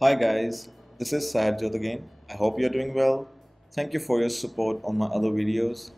Hi guys, this is Syed again. I hope you're doing well. Thank you for your support on my other videos.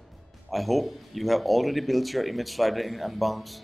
I hope you have already built your image slider in Unbounce.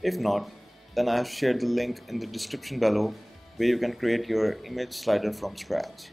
If not, then I have shared the link in the description below where you can create your image slider from scratch.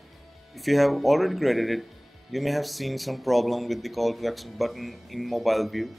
If you have already created it, you may have seen some problem with the call to action button in mobile view.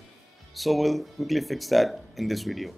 So we'll quickly fix that in this video.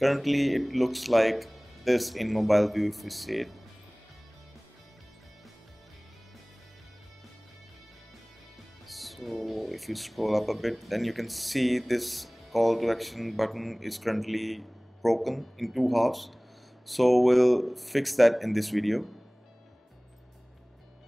Currently it looks like this in mobile view if you see it if you scroll up a bit then you can see this call to action button is currently broken in two halves. So we'll fix that in this video.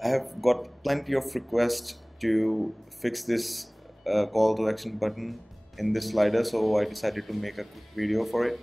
I have got plenty of requests to fix this uh, call to action button in this slider so I decided to make a quick video for it.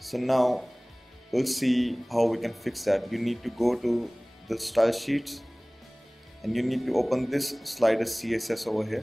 So now we'll see how we can fix that. You need to go to the style sheets and you need to open this slider CSS over here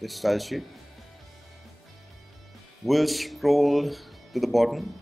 this style sheet. We'll scroll to the bottom.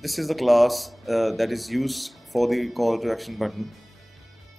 This is the class uh, that is used for the call to action button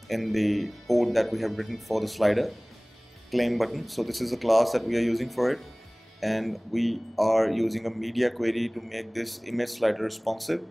in the code that we have written for the slider claim button. So this is the class that we are using for it. And we are using a media query to make this image slider responsive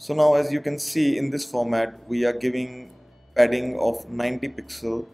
so now as you can see in this format we are giving padding of 90 pixel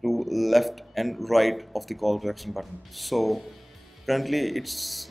to left and right of the call to action button. So currently it's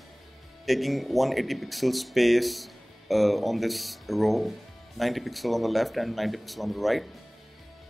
taking 180 pixel space uh, on this row 90 pixel on the left and 90 pixel on the right.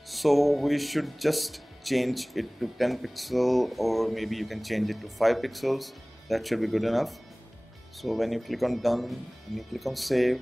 So we should just change it to 10 pixel or maybe you can change it to 5 pixels. That should be good enough. So when you click on done and you click on save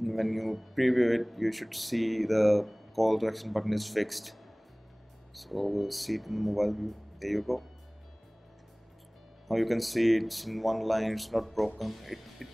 when you preview it you should see the call to action button is fixed. So we'll see it in the mobile view. There you go. Now you can see it's in one line it's not broken. It, it,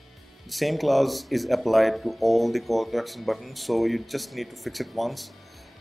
the same class is applied to all the call to action buttons so you just need to fix it once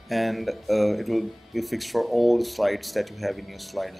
and uh, it will be fixed for all the slides that you have in your slider.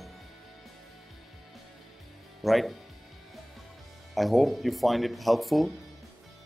Right? I hope you find it helpful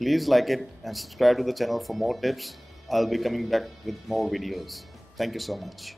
Please like it and subscribe to the channel for more tips. I'll be coming back with more videos. Thank you so much.